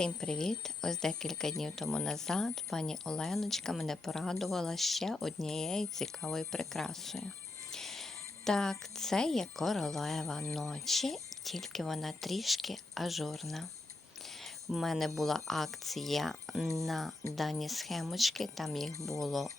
Всім привіт! Ось декілька днів тому назад пані Оленочка мене порадувала ще однією цікавою прикрасою. Так, це є королева ночі, тільки вона трішки ажурна. У мене була акція на дані схемочки, там їх було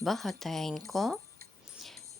багатенько.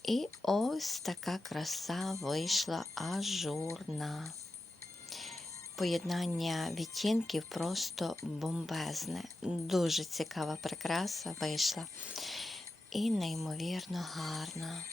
І ось така краса вийшла ажурна. Поєднання відтінків просто бомбезне. Дуже цікава прикраса вийшла. І неймовірно гарна.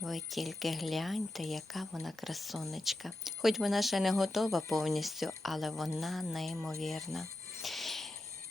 Ви тільки гляньте, яка вона красунечка. Хоч вона ще не готова повністю, але вона неймовірна.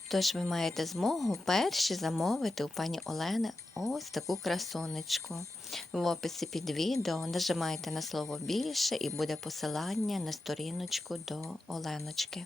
Тож ви маєте змогу перші замовити у пані Олени ось таку красунечку. В описі під відео нажимайте на слово більше і буде посилання на сторіночку до Оленочки.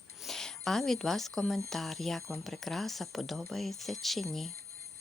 А від вас коментар, як вам прикраса подобається чи ні.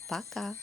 Пока!